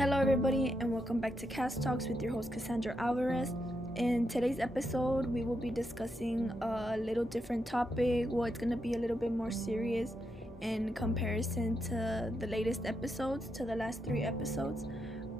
Hello, everybody, and welcome back to Cast Talks with your host Cassandra Alvarez. In today's episode, we will be discussing a little different topic. Well, it's going to be a little bit more serious in comparison to the latest episodes, to the last three episodes.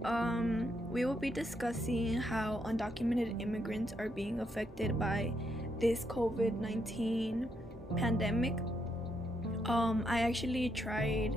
Um, we will be discussing how undocumented immigrants are being affected by this COVID 19 pandemic. Um, I actually tried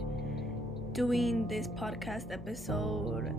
doing this podcast episode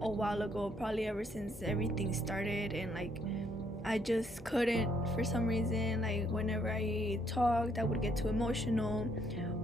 a while ago, probably ever since everything started, and like I just couldn't for some reason. Like whenever I talked, I would get too emotional,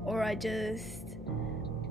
or I just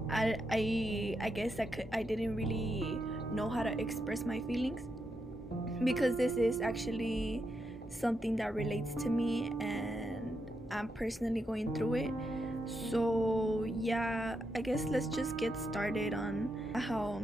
I I I guess I could I didn't really know how to express my feelings because this is actually something that relates to me and I'm personally going through it. So, yeah, I guess let's just get started on how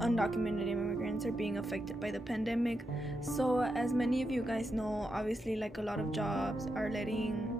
undocumented immigrants are being affected by the pandemic. So, as many of you guys know, obviously, like a lot of jobs are letting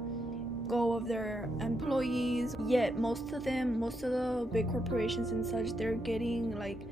go of their employees. Yet, most of them, most of the big corporations and such, they're getting like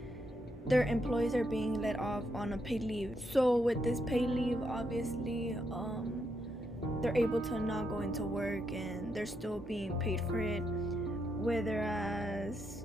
their employees are being let off on a paid leave. So, with this paid leave, obviously, um, they're able to not go into work and they're still being paid for it. Whereas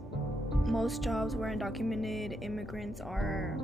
most jobs where undocumented immigrants are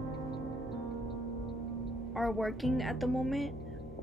are working at the moment,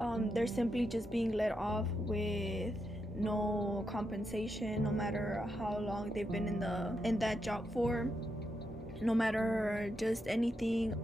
um, they're simply just being let off with no compensation, no matter how long they've been in the in that job for, no matter just anything.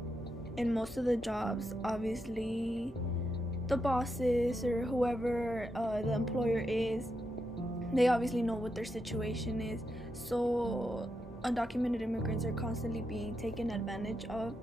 In most of the jobs, obviously, the bosses or whoever uh, the employer is, they obviously know what their situation is. So, undocumented immigrants are constantly being taken advantage of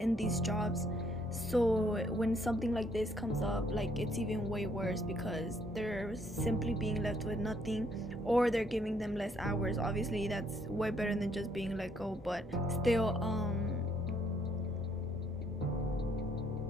in these jobs. So, when something like this comes up, like it's even way worse because they're simply being left with nothing or they're giving them less hours. Obviously, that's way better than just being let go, but still, um,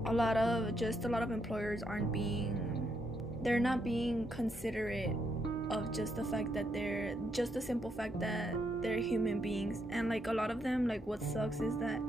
a lot of just a lot of employers aren't being they're not being considerate of just the fact that they're just the simple fact that they're human beings. And like a lot of them like what sucks is that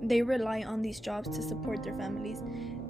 they rely on these jobs to support their families.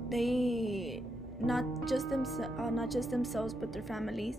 They not just them uh, not just themselves but their families.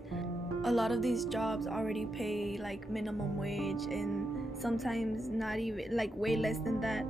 A lot of these jobs already pay like minimum wage and sometimes not even like way less than that.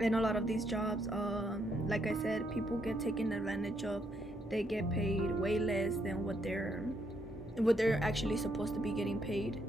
And a lot of these jobs um, like i said people get taken advantage of. They get paid way less than what they're what they're actually supposed to be getting paid.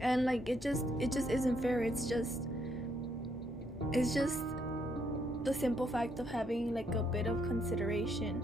And like it just it just isn't fair. It's just it's just the simple fact of having like a bit of consideration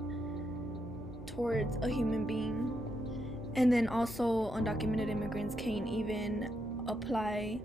towards a human being. And then also undocumented immigrants can't even apply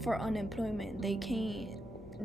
for unemployment. They can't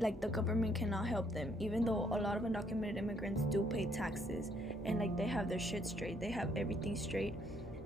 like the government cannot help them even though a lot of undocumented immigrants do pay taxes and like they have their shit straight. They have everything straight.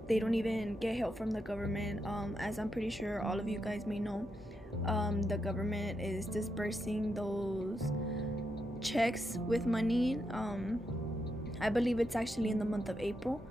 They don't even get help from the government. Um, as i'm pretty sure all of you guys may know um, the government is dispersing those checks with money. Um, i believe it's actually in the month of april.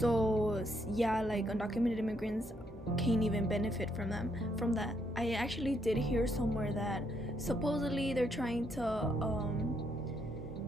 So yeah like undocumented immigrants can't even benefit from them from that. I actually did hear somewhere that supposedly they're trying to um,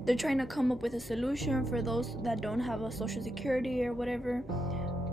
they're trying to come up with a solution for those that don't have a social security or whatever.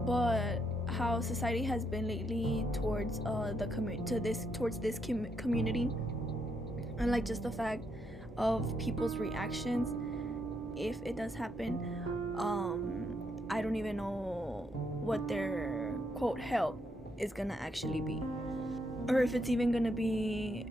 But how society has been lately towards uh, the community to this towards this com- community. And like just the fact of people's reactions if it does happen um, i don't even know what their quote help is gonna actually be. Or if it's even gonna be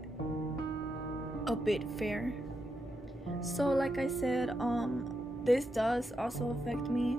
a bit fair. So like I said, um this does also affect me.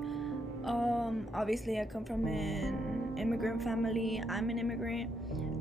Um obviously I come from an immigrant family. I'm an immigrant.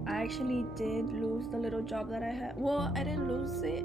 I actually did lose the little job that I had. Well, I didn't lose it.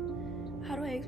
How do I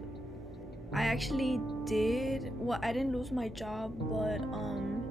I actually did. Well, I didn't lose my job, but um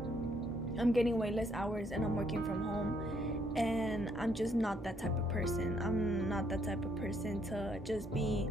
I'm getting way less hours and I'm working from home and I'm just not that type of person. I'm not that type of person to just be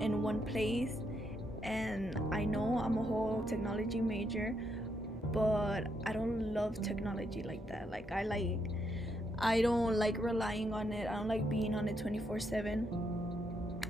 in one place. And I know I'm a whole technology major, but I don't love technology like that. Like I like I don't like relying on it. I don't like being on it 24/7.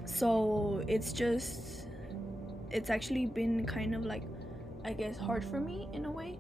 so it's just it's actually been kind of like i guess hard for me in a way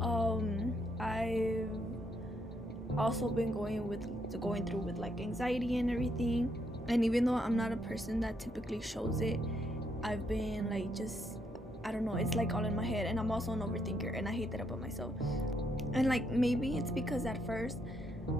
um i've also been going with going through with like anxiety and everything. And even though i'm not a person that typically shows it i've been like just i don't know it's like all in my head. And i'm also an overthinker and i hate that about myself. And like maybe it's because at first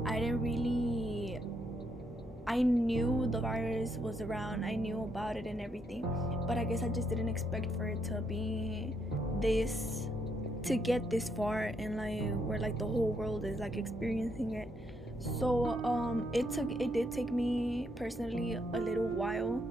i didn't really I knew the virus was around, I knew about it and everything, but I guess I just didn't expect for it to be this to get this far and like where like the whole world is like experiencing it. So um it took it did take me personally a little while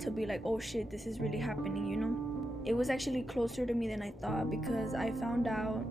to be like, oh shit, this is really happening, you know? It was actually closer to me than I thought because I found out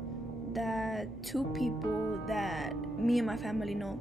that two people that me and my family know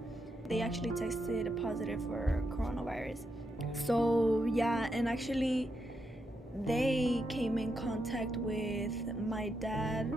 they actually tested positive for coronavirus. So, yeah, and actually, they came in contact with my dad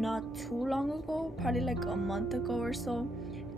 not too long ago, probably like a month ago or so.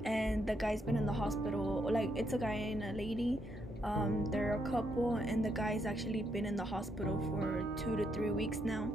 And the guy's been in the hospital. Like, it's a guy and a lady. Um, they're a couple, and the guy's actually been in the hospital for two to three weeks now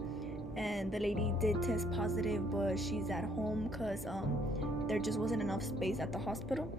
and the lady did test positive but she's at home because um, there just wasn't enough space at the hospital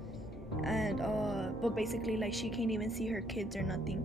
and uh, but basically like she can't even see her kids or nothing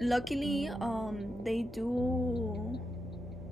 luckily um, they do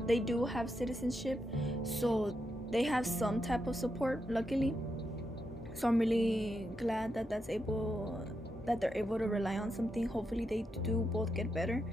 they do have citizenship so they have some type of support luckily. So i'm really glad that that's able that they're able to rely on something. Hopefully they do both get better.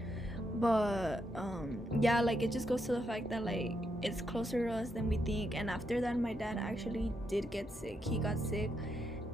But um yeah like it just goes to the fact that like it's closer to us than we think. And after that my dad actually did get sick. He got sick.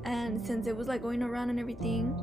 And since it was like going around and everything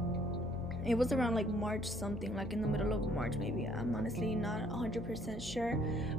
it was around like march something like in the middle of march maybe. I'm honestly not 100% sure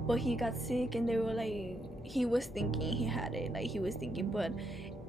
but he got sick and they were like he was thinking he had it like he was thinking but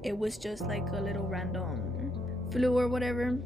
it was just like a little random flu or whatever.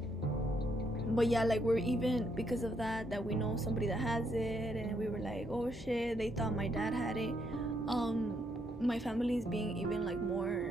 But yeah like we're even because of that that we know somebody that has it and we were like oh shit they thought my dad had it. Um my family is being even like more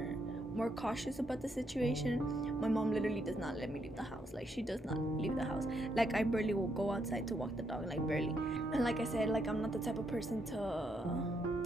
more cautious about the situation. My mom literally does not let me leave the house. Like she does not leave the house. Like i barely will go outside to walk the dog like barely. And like i said like i'm not the type of person to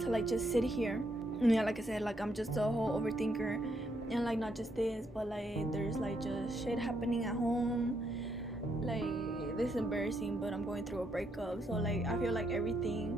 to like just sit here. Yeah like i said like i'm just a whole overthinker. And like not just this but like there's like just shit happening at home. Like this is embarrassing but i'm going through a breakup. So like i feel like everything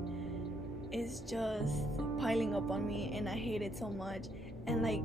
is just piling up on me and i hate it so much. And like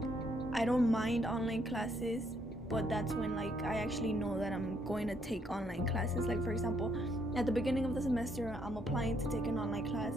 i don't mind online classes but that's when like i actually know that i'm going to take online classes. Like for example at the beginning of the semester i'm applying to take an online class.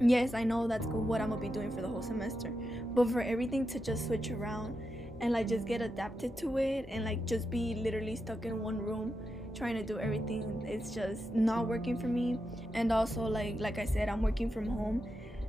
Yes i know that's what i'm gonna be doing for the whole semester but for everything to just switch around and like just get adapted to it and like just be literally stuck in one room trying to do everything it's just not working for me. And also like like i said i'm working from home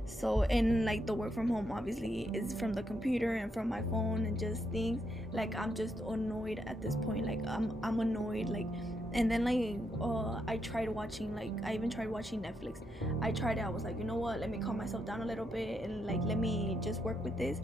so and like the work from home obviously is from the computer and from my phone and just things like i'm just annoyed at this point like i'm i'm annoyed like and then like uh, i tried watching like i even tried watching netflix i tried it i was like you know what let me calm myself down a little bit and like let me just work with this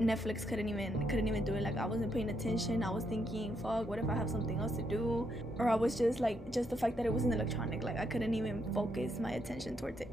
Netflix couldn't even couldn't even do it. Like I wasn't paying attention. I was thinking, fuck, what if I have something else to do? Or I was just like just the fact that it was an electronic, like I couldn't even focus my attention towards it.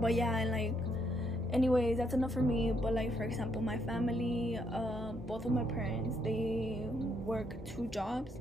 But yeah, and like anyways, that's enough for me. But like for example, my family, uh, both of my parents, they work two jobs,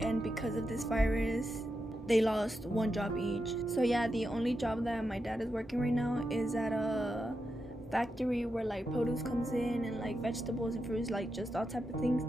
and because of this virus, they lost one job each. So yeah, the only job that my dad is working right now is at a factory where like produce comes in and like vegetables and fruits like just all type of things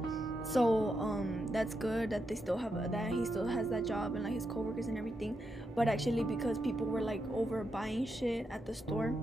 so um that's good that they still have that he still has that job and like his coworkers and everything. But actually because people were like over buying shit at the store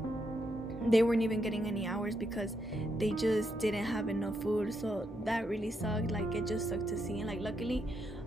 they weren't even getting any hours because they just didn't have enough food. So that really sucked. Like it just sucked to see. And like luckily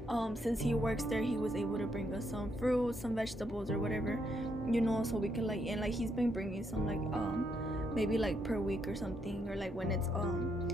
um, since he works there he was able to bring us some fruit some vegetables or whatever you know so we could like and like he's been bringing some like um maybe like per week or something or like when it's um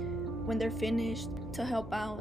when they're finished to help out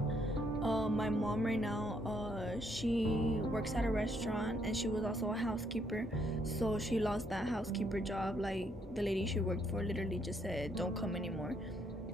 uh, my mom right now uh, she works at a restaurant and she was also a housekeeper. So she lost that housekeeper job like the lady she worked for literally just said don't come anymore.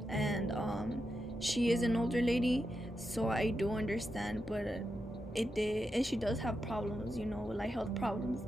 And um, she is an older lady so i do understand but it did and she does have problems you know like health problems.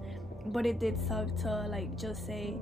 But it did suck to like just say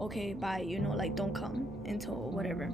okay bye you know like don't come until whatever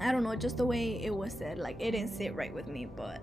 i don't know just the way it was said like it didn't sit right with me but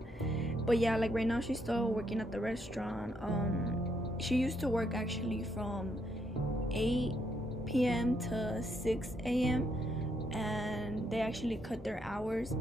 but yeah like right now she's still working at the restaurant um she used to work actually from 8 p.m to 6 a.m and they actually cut their hours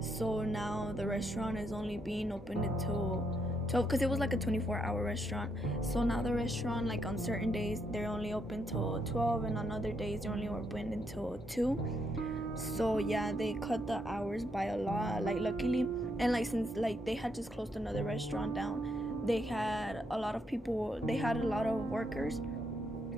so now the restaurant is only being open until 12 because it was like a 24 hour restaurant. So now the restaurant like on certain days they're only open till 12 and on other days they're only open until 2 so yeah they cut the hours by a lot like luckily. And like since like they had just closed another restaurant down they had a lot of people they had a lot of workers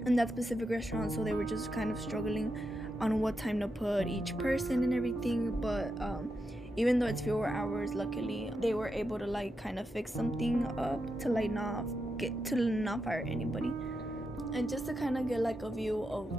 in that specific restaurant so they were just kind of struggling on what time to put each person and everything. But um even though it's fewer hours luckily they were able to like kind of fix something up to like not get to not fire anybody. And just to kind of get like a view of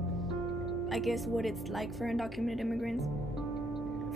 i guess what it's like for undocumented immigrants.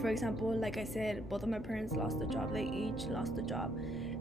For example like i said both of my parents lost a job they each lost a job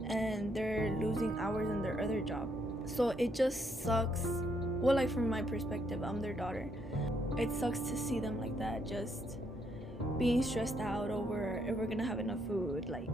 and they're losing hours in their other job. So it just sucks. Well like from my perspective i'm their daughter. It sucks to see them like that just being stressed out over if we're gonna have enough food like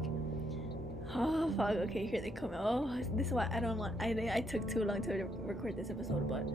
oh fuck okay here they come. Oh this is why i don't want i i took too long to record this episode but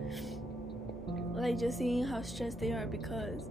like just seeing how stressed they are because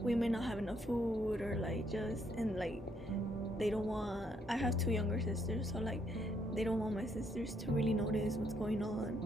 we may not have enough food or like just and like they don't want i have two younger sisters so like they don't want my sisters to really notice what's going on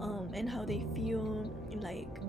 um and how they feel like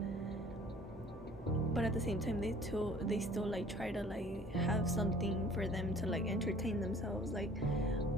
but at the same time they still they still like try to like have something for them to like entertain themselves. Like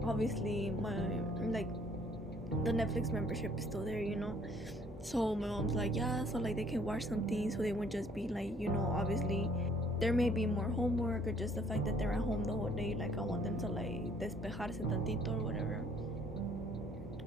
obviously my like the netflix membership is still there you know? So my mom's like yeah so like they can watch something so they won't just be like you know obviously there may be more homework or just the fact that they're at home the whole day like i want them to like despejarse tantito or whatever.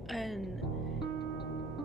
And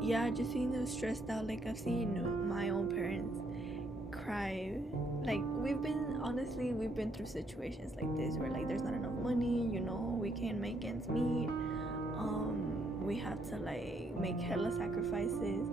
yeah just seeing them stressed out like i've seen my own parents cry. Like we've been honestly we've been through situations like this where like there's not enough money you know we can't make ends meet. Um we have to like make hella sacrifices.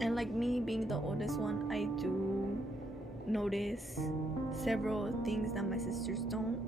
And like me being the oldest one i do notice several things that my sisters don't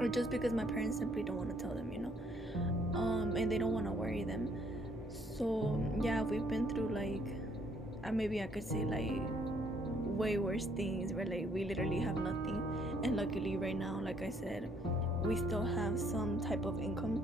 or just because my parents simply don't want to tell them you know? Um and they don't want to worry them. So yeah we've been through like uh, maybe i could say like way worse things where like we literally have nothing. And luckily right now like i said we still have some type of income.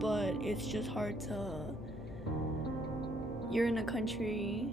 But it's just hard to you're in a country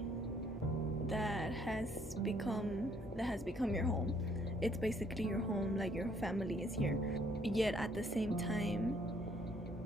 that has become that has become your home. It's basically your home like your family is here. Yet at the same time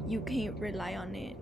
you can't rely on it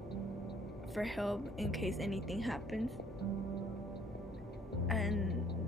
for help in case anything happens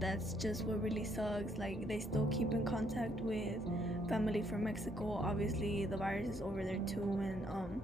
that's just what really sucks. Like they still keep in contact with family from mexico. Obviously the virus is over there too and um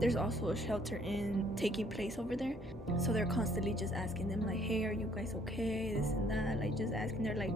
there's also a shelter in taking place over there. So they're constantly just asking them like hey are you guys okay? This and that. Like just asking they're like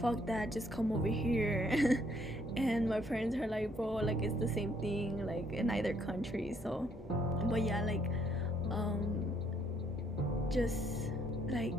fuck that just come over here. And my parents are like bro like it's the same thing like in either country. So but yeah like um just like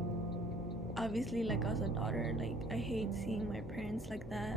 obviously like as a daughter like i hate seeing my parents like that.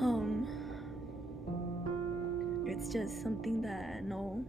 Um it's just something that no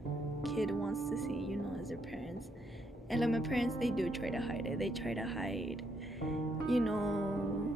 kid wants to see you know as their parents. And like my parents they do try to hide it. They try to hide you know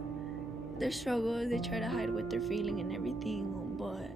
their struggles. They try to hide what they're feeling and everything but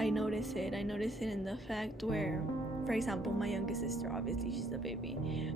i notice it. I notice it in the fact where for example, my youngest sister, obviously she's a baby.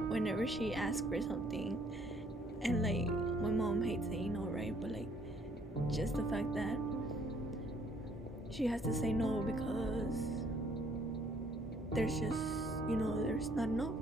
Whenever she asks for something, and like my mom hates saying no, right? But like just the fact that she has to say no because there's just you know there's not enough.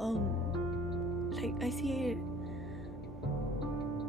Um, like I see it.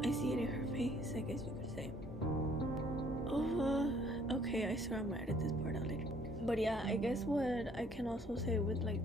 I see it in her face. I guess you could say. Oh, uh, okay. I swear I'm gonna edit this part out later but yeah i guess what i can also say with like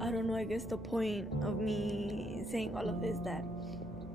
i don't know i guess the point of me saying all of this that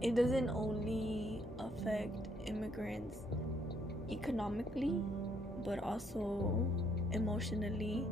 it doesn't only affect immigrants economically but also emotionally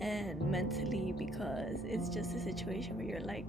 and mentally because it's just a situation where you're like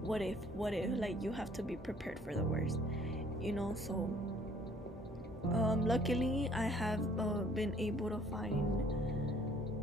what if what if like you have to be prepared for the worst you know? So um, luckily i have uh, been able to find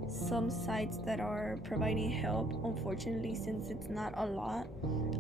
some sites that are providing help. Unfortunately since it's not a lot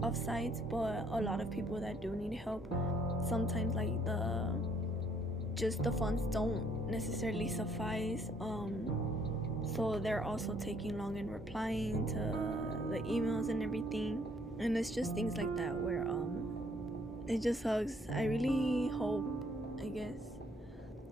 of sites but a lot of people that do need help sometimes like the just the funds don't necessarily suffice. Um so they're also taking long in replying to the emails and everything. And it's just things like that where um it just sucks i really hope i guess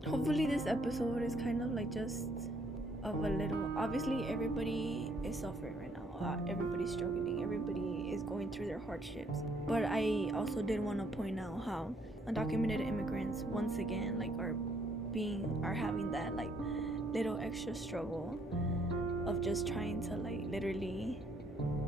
hopefully this episode is kind of like just of a little obviously everybody is suffering right now. Uh, everybody's struggling. Everybody is going through their hardships. But i also did want to point out how undocumented immigrants once again like are being are having that like little extra struggle of just trying to like literally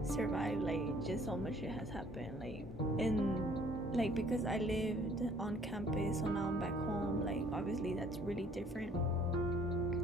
survive like just so much shit has happened like and like because i lived on campus so now i'm back home obviously that's really different.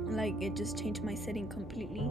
Like it just changed my setting completely.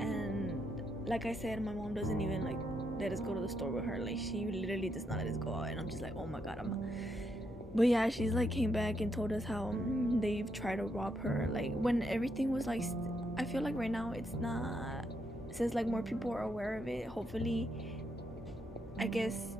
And like i said my mom doesn't even like let us go to the store with her. Like she literally does not let us go out. And i'm just like oh my god i'm but yeah she's like came back and told us how they've tried to rob her. Like when everything was like st- i feel like right now it's not since like more people are aware of it hopefully i guess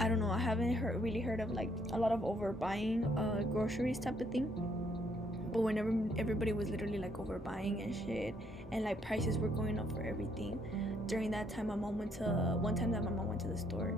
i don't know i haven't heard really heard of like a lot of overbuying uh groceries type of thing. But whenever everybody was literally like overbuying and shit and like prices were going up for everything during that time my mom went to one time that my mom went to the store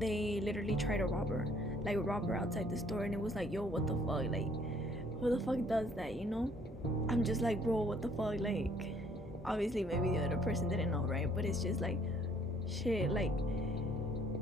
they literally tried to rob her like rob her outside the store and it was like yo what the fuck like who the fuck does that you know? I'm just like bro what the fuck like obviously maybe the other person didn't know right? But it's just like shit like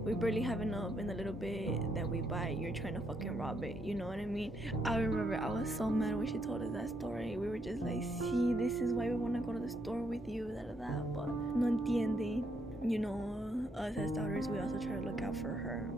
we barely have enough in the little bit that we buy you're trying to fucking rob it you know what i mean? I remember i was so mad when she told us that story. We were just like see this is why we want to go to the store with you that that but no entiende you know us as daughters we also try to look out for her.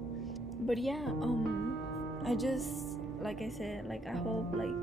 But yeah um i just like i said like i hope like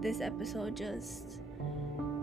this episode just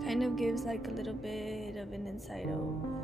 kind of gives like a little bit of an insight of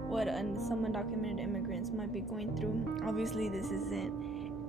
what un- some undocumented immigrants might be going through. Obviously, this isn't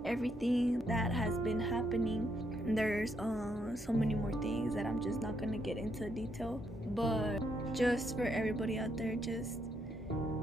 everything that has been happening. There's uh, so many more things that I'm just not gonna get into detail. But just for everybody out there, just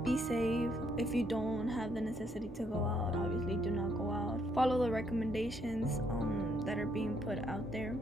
be safe. If you don't have the necessity to go out, obviously do not go out. Follow the recommendations um, that are being put out there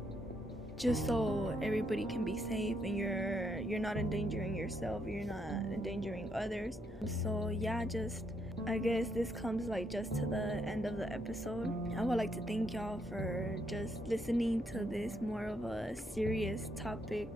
just so everybody can be safe and you're you're not endangering yourself you're not endangering others. So yeah just i guess this comes like just to the end of the episode. I would like to thank y'all for just listening to this more of a serious topic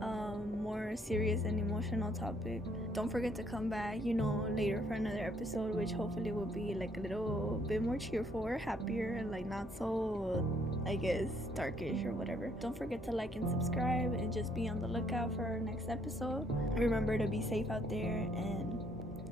um, more serious and emotional topic. Don't forget to come back, you know, later for another episode, which hopefully will be like a little bit more cheerful or happier and like not so, I guess, darkish or whatever. Don't forget to like and subscribe and just be on the lookout for our next episode. Remember to be safe out there and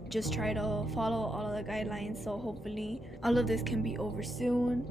just try to follow all of the guidelines so hopefully all of this can be over soon.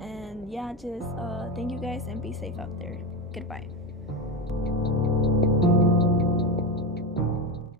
And yeah, just uh, thank you guys and be safe out there. Goodbye.